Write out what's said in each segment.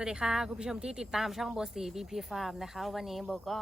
สวัสดีค่ะ คุณผู้ชมที่ติดตามช่องโบสี BP Farm นะคะ วันนี้โบก็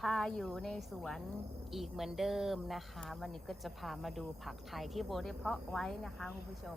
พาอยู่ในสวนอีกเหมือนเดิมนะคะ วันนี้ก็จะพามาดูผักไทยที่โบได้เพาะไว้นะคะคุณผู้ชม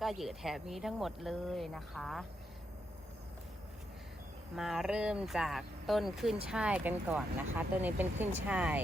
ก็อยู่แถบนี้ทั้งหมดเลยนะคะ มาเริ่มจากต้นขึ้นช่ายกันก่อนนะคะ ต้นนี้เป็นขึ้นช่าย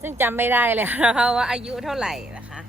ซึ่งจำไม่ได้แล้วนะคะว่าอายุเท่าไหร่นะคะ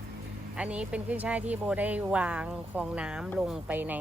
อันนี้เป็นขึ้นช่ายที่โบได้วางฟองน้ำลงไปใน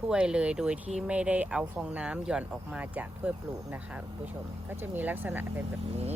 ถ้วยเลยโดยที่ไม่ได้เอาฟองน้ำหย่อนออกมาจากถ้วยปลูกนะคะคุณผู้ชมก็จะมีลักษณะเป็นแบบนี้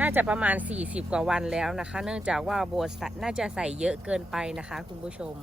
น่าจะประมาณ 40 กว่าวันแล้วนะคะ เนื่องจากว่าโบใส่น่าจะใส่เยอะเกินไปนะคะ คุณผู้ชม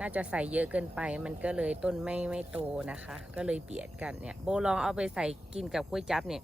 น่าจะใส่เยอะเกินไป มันก็เลยต้นไม่ไม่โตนะคะ ก็เลยเบียดกันเนี่ยโบลองเอาไปใส่กินกับก๋วยจับเนี่ย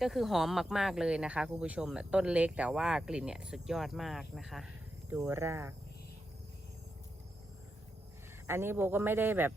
ก็คือหอมมาก ๆ เลยนะคะ คุณผู้ชมต้นเล็กแต่ว่ากลิ่นเนี่ยสุดยอดมากนะคะ ดูราก อันนี้โบก็ไม่ได้แบบ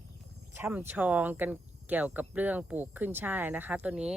ช่ำชองกันเกี่ยวกับเรื่องปลูกขึ้นช่ายนะคะ ตัวนี้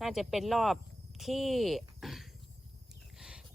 น่าจะเป็นรอบที่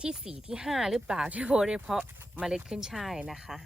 ที่สี่ที่ห้าหรือเปล่าที่โบได้เพาะเมล็ดขึ้นช่ายนะคะ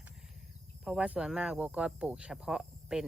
เพราะว่าส่วนมากโบก็ปลูกเฉพาะเป็น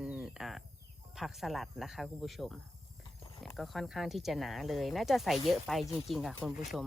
ผักสลัดนะคะคุณผู้ชมเนี่ยก็ค่อนข้างที่จะหนาเลยน่าจะใส่เยอะไปจริง ๆ ค่ะคุณผู้ชม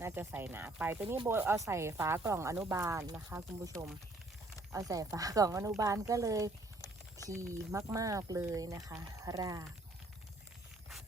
น่าจะใส่หนาไปตัวนี้โบเอาใส่ฝากล่องอนุบาลนะคะ คุณผู้ชม เอาใส่ฝากล่องอนุบาลก็เลยทีมากๆเลยนะคะ รา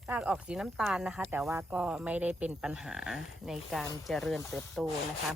ก รากออกสีน้ำตาลนะคะ แต่ว่าก็ไม่ได้เป็นปัญหาในการเจริญเติบโตนะคะ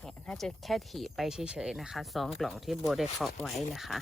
เนี่ยน่าจะแค่ถีไปเฉยๆนะคะสองกล่องที่โบได้เคาะไว้นะคะ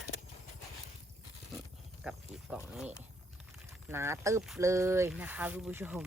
กับอีกกล่องนี้หนาตึบเลยนะคะคุณผู้ชม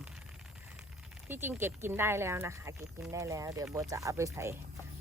ที่จริงเก็บกินได้แล้วนะคะ เก็บกินได้แล้ว เดี๋ยวโบจะเอาไปใส่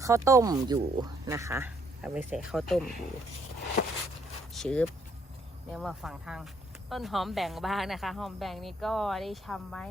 ข้าวต้มอยู่นะคะ เอาไปใส่ข้าวต้มอยู่ชืบเดี๋ยวมาฟังทางต้นหอมแบ่งบ้างนะคะ หอมแบ่งนี่ก็ได้ชำไว้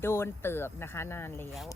โดนเติบนะคะ นานแล้ว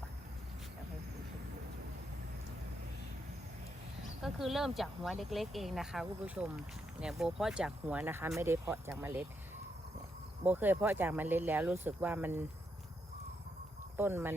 ก็คือเริ่มจากหัวเล็กๆ เองนะคะคุณผู้ชมเนี่ยโบเพาะจากหัวนะคะ ไม่ได้เพาะจากเมล็ดโบเคยเพาะจากเมล็ดแล้วรู้สึกว่ามันต้นมัน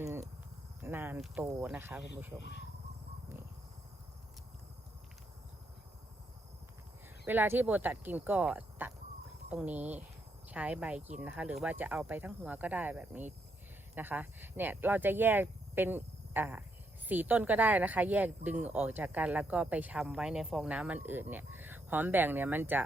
นานโตนะคะคุณผู้ชมนี่ เวลาที่โบตัดกินก็ตัดตรงนี้ใช้ใบกินนะคะ หรือว่าจะเอาไปทั้งหัวก็ได้แบบนี้นะคะ เนี่ยเราจะแยกเป็นอ่าสีต้นก็ได้นะคะ แยกดึงออกจากกันแล้วก็ไปชำไว้ในฟองน้ำมันอื่นเนี่ยหอมแบ่งเนี่ยมันจะ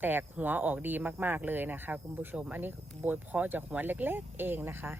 แตกหัวออกดีมาก ๆเลยนะคะ คุณผู้ชม อันนี้โบยเพาะจากหัวเล็ก ๆ เองนะคะ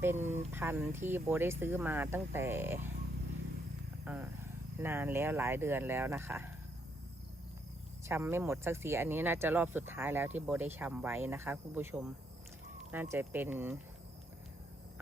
เป็นพันธุ์ที่โบได้ซื้อมาตั้งแต่นานแล้วหลายเดือนแล้วนะคะ ชำไม่หมดสักสีอันนี้น่าจะรอบสุดท้ายแล้วที่โบได้ชำไว้นะคะ คุณผู้ชม น่าจะเป็น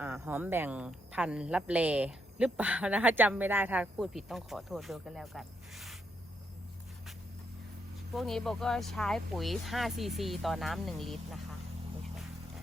อหอมแบ่งพันธุ์ลับเลหรือเปล่านะคะจำไม่ได้ถ้าพูดผิดต้องขอโทษด้วยกันแล้วกัน พวกนี้โบก็ใช้ปุ๋ย 5 ซีซีต่อน้ำ1ลิตรนะคะ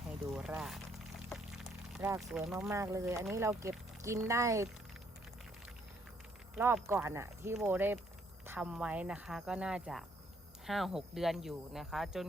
ให้ดูราก รากสวยมากๆเลย อันนี้เราเก็บกินได้ รอบก่อนอะที่โบได้ทำไว้นะคะ ก็น่าจะ 5-6เดือนอยู่นะคะ จน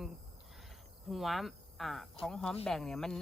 หัวอ่าของหอมแบ่งเนี่ยมัน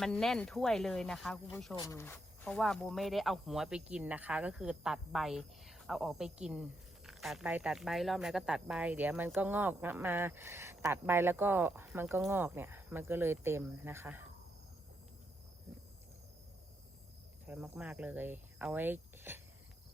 มันแน่นถ้วยเลยนะคะคุณผู้ชม เพราะว่าโบไม่ได้เอาหัวไปกินนะคะ ก็คือตัดใบเอาออกไปกิน ตัดใบตัดใบรอบแล้วก็ตัดใบ เดี๋ยวมันก็งอกมาตัดใบแล้วก็มันก็งอกเนี่ย มันก็เลยเต็มนะคะสวยมากๆเลย เอาไว้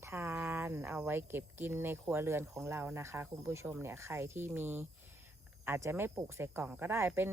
ทานเอาไว้เก็บกินในครัวเรือนของเรานะคะ คุณผู้ชมเนี่ยใครที่มีอาจจะไม่ปลูกใส่กล่องก็ได้เป็น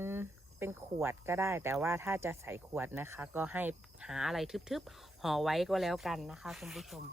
เป็นขวดก็ได้ แต่ว่าถ้าจะใส่ขวดนะคะ ก็ให้หาอะไรทึบๆห่อไว้ก็แล้วกันนะคะ คุณผู้ชม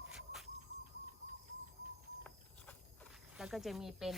แล้วก็จะมีเป็น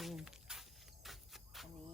อันนี้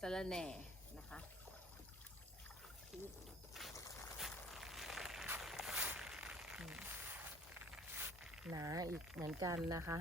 สะระแหน่นะคะ หนาอีกเหมือนกันนะคะ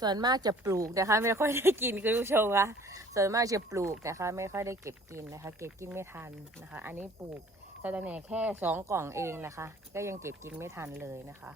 ส่วนมากจะปลูกนะคะ ไม่ค่อยได้กินคุณผู้ชมคะส่วนมากจะปลูกนะคะ ไม่ค่อยได้เก็บกินนะคะ เก็บกินไม่ทันนะคะ อันนี้ปลูกสะระแหน่แค่สองกล่องเองนะคะ ก็ยังเก็บกินไม่ทันเลยนะคะ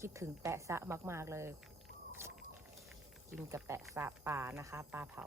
คิดถึงแปะซะมาก ๆเลย กินกับแปะสะปลานะคะปลาเผา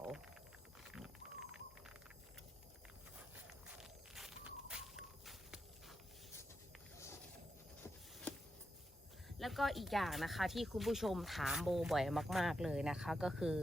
แล้วก็อีกอย่างนะคะที่คุณผู้ชมถามโบบ่อยมาก ๆเลยนะคะ ก็คือ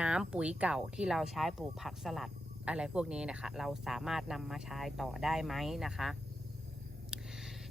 น้ำปุ๋ยเก่าที่เราใช้ปลูกผักสลัดอะไรพวกนี้นะคะ เราสามารถนำมาใช้ต่อได้ไหมนะคะ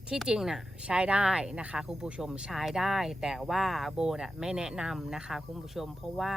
ที่จริงน่ะใช้ได้นะคะคุณผู้ชมใช้ได้ แต่ว่าโบน่ะไม่แนะนำนะคะคุณผู้ชม เพราะว่า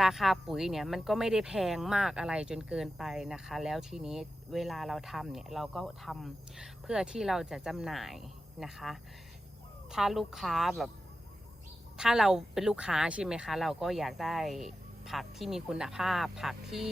ราคาปุ๋ยเนี่ยมันก็ไม่ได้แพงมากอะไรจนเกินไปนะคะ แล้วทีนี้เวลาเราทำเนี่ยเราก็ทำเพื่อที่เราจะจำหน่ายนะคะ ถ้าลูกค้าแบบ ถ้าเราเป็นลูกค้าใช่ไหมคะ เราก็อยากได้ผักที่มีคุณภาพ ผักที่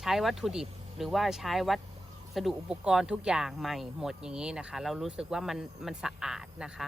ใช้วัตถุดิบ หรือว่าใช้วัสดุอุปกรณ์ทุกอย่างใหม่หมดอย่างนี้นะคะ เรารู้สึกว่ามันมันสะอาดนะคะ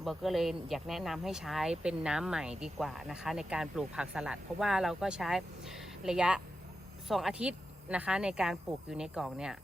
เบอร์ก็เลยอยากแนะนำให้ใช้เป็นน้ำใหม่ดีกว่านะคะ ในการปลูกผักสลัด เพราะว่าเราก็ใช้ระยะสองอาทิตย์นะคะ ในการปลูกอยู่ในกล่องเนี่ย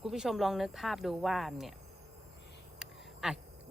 คุณผู้ชมลองนึกภาพดูว่าเนี่ย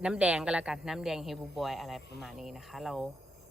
น้ำแดงก็แล้วกันน้ำแดงเฮบูบอยอะไรประมาณนี้นะคะ เรา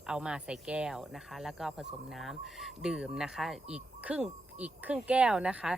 เอามาใส่แก้วนะคะ แล้วก็ผสมน้ำดื่มนะคะ อีกครึ่งอีกครึ่งแก้วนะคะ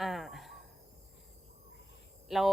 อ่าเรา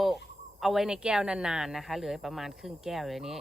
เอาไว้ในแก้วนานๆนะคะเหลือประมาณครึ่งแก้วเลยนี้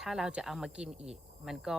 ถ้าเราจะเอามากินอีก มันก็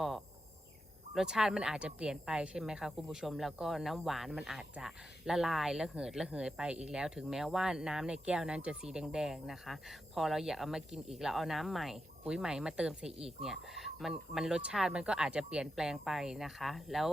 รสชาติมันอาจจะเปลี่ยนไปใช่ไหมคะคุณผู้ชมแล้วก็น้ำหวานมันอาจจะละลายและเหิดละเหยไปอีกแล้ว ถึงแม้ว่าน้ำในแก้วนั้นจะสีแดงๆนะคะ พอเราอยากเอามากินอีกเราเอาน้ำใหม่ปุ๋ยใหม่มาเติมใส่อีกเนี่ยมันมันรสชาติมันก็อาจจะเปลี่ยนแปลงไปนะคะ แล้ว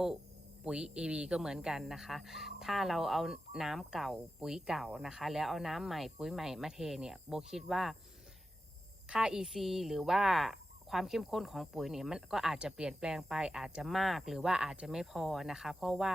ปุ๋ย AV ก็เหมือนกันนะคะ ถ้าเราเอาน้ำเก่าปุ๋ยเก่านะคะ แล้วเอาน้ำใหม่ปุ๋ยใหม่มาเทเนี่ยโบคิดว่าค่า EC หรือว่า ความเข้มข้นของปุ๋ยเนี่ยมันก็อาจจะเปลี่ยนแปลงไปอาจจะมากหรือว่าอาจจะไม่พอนะคะ เพราะว่า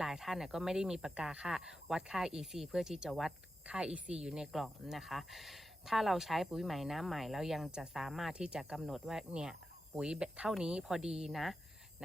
หลาย ๆ ท่านเนี่ยก็ไม่ได้มีปากกาค่าวัดค่า EC เพื่อที่จะวัดค่า EC อยู่ในกล่องนะคะ ถ้าเราใช้ปุ๋ยใหม่น้ำใหม่เรายังจะสามารถที่จะกำหนดว่าเนี่ยปุ๋ยเท่านี้พอดีนะ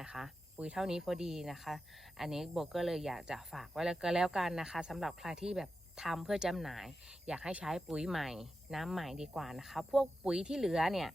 นะคะปุ๋ยเท่านี้พอดีนะคะ อันนี้โบก็เลยอยากจะฝากไว้แล้วก็แล้วกันนะคะสำหรับใครที่แบบทำเพื่อจำหน่าย อยากให้ใช้ปุ๋ยใหม่ น้ำใหม่ดีกว่านะคะ พวกปุ๋ยที่เหลือเนี่ย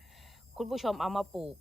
คุณผู้ชมเอามาปลูก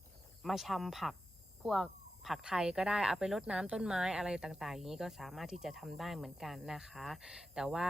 มาชำผักพวกผักไทยก็ได้เอาไปรดน้ำต้นไม้อะไรต่างๆ อย่างนี้ก็สามารถที่จะทำได้เหมือนกันนะคะ แต่ว่า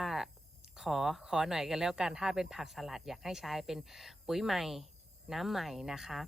ขอขอหน่อยกันแล้วกันถ้าเป็นผักสลัดอยากให้ใช้เป็นปุ๋ยใหม่น้ำใหม่นะคะ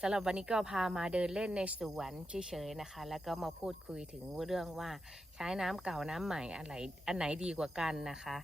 สำหรับวันนี้ก็พามาเดินเล่นในสวนเฉยๆนะคะ แล้วก็มาพูดคุยถึงเรื่องว่าใช้น้ำเก่าน้ำใหม่อันไหนอันไหนดีกว่ากันนะคะ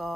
ก็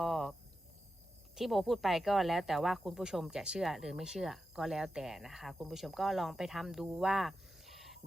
ที่โบพูดไปก็แล้วแต่ว่าคุณผู้ชมจะเชื่อหรือไม่เชื่อก็แล้วแต่นะคะ คุณผู้ชมก็ลองไปทำดูว่า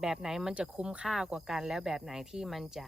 แบบไหนมันจะคุ้มค่ากว่ากัน แล้วแบบไหนที่มันจะ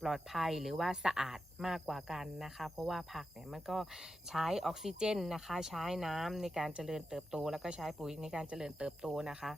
ปลอดภัยหรือว่าสะอาดมากกว่ากันนะคะ เพราะว่าผักเนี่ยมันก็ใช้ออกซิเจนนะคะ ใช้น้ำในการเจริญเติบโต แล้วก็ใช้ปุ๋ยในการเจริญเติบโตนะคะ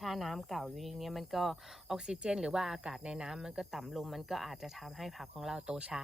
ถ้าน้ำเก่าอยู่ในนี้มันก็ออกซิเจน หรือว่าอากาศในน้ำมันก็ต่ำลงมันก็อาจจะทำให้ผักของเราโตช้า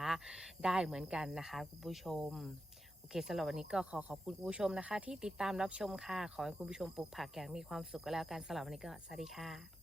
ได้เหมือนกันนะคะคุณผู้ชม โอเคสำหรับวันนี้ก็ขอขอบคุณผู้ชมนะคะ ที่ติดตามรับชมค่ะ ขอให้คุณผู้ชมปลูกผักอย่างมีความสุขก็แล้วกันสำหรับวันนี้ก็สวัสดีค่ะ